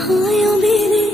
हाया मेरे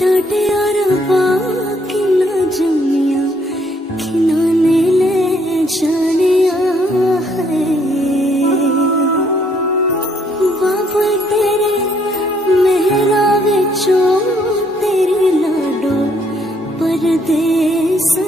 डाटे यार कि ना जमिया खिनाने तेरे तेरी लाडो परदेस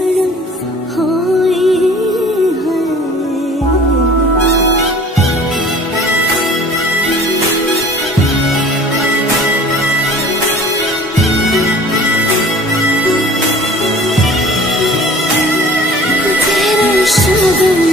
you.